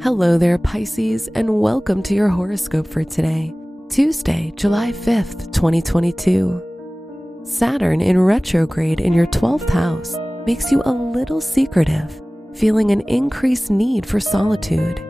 Hello there, Pisces, and welcome to your horoscope for today, Tuesday, July 5th, 2022. Saturn in retrograde in your 12th house makes you a little secretive, feeling an increased need for solitude.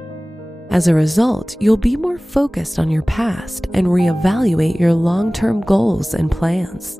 As a result, you'll be more focused on your past and reevaluate your long term goals and plans.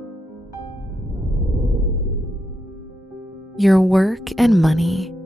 Your work and money.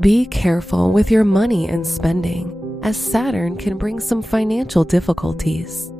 Be careful with your money and spending, as Saturn can bring some financial difficulties.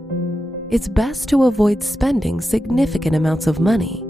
It's best to avoid spending significant amounts of money.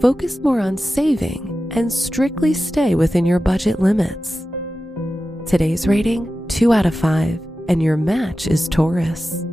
Focus more on saving and strictly stay within your budget limits. Today's rating 2 out of 5, and your match is Taurus.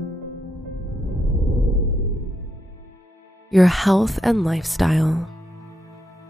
Your health and lifestyle.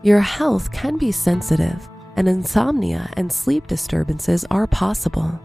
Your health can be sensitive and insomnia and sleep disturbances are possible.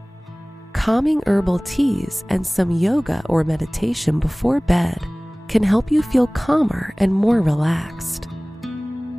Calming herbal teas and some yoga or meditation before bed can help you feel calmer and more relaxed.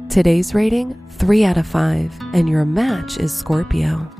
Today's rating 3 out of 5, and your match is Scorpio.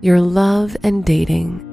Your love and dating.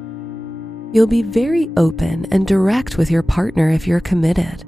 You'll be very open and direct with your partner if you're committed.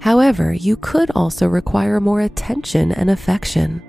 However, you could also require more attention and affection.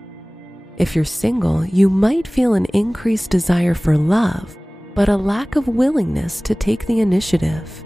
If you're single, you might feel an increased desire for love, but a lack of willingness to take the initiative.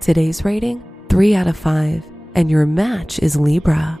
Today's rating 3 out of 5, and your match is Libra.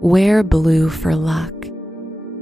Wear blue for luck.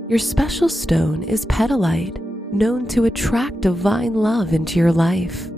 Your special stone is petalite, known to attract divine love into your life.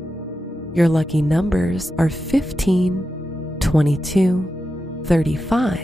Your lucky numbers are 15, 22, 35,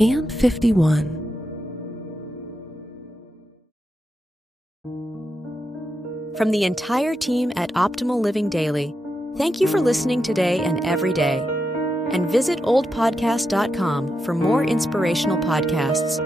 and 51. From the entire team at Optimal Living Daily, thank you for listening today and every day. And visit oldpodcast.com for more inspirational podcasts.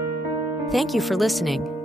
Thank you for listening.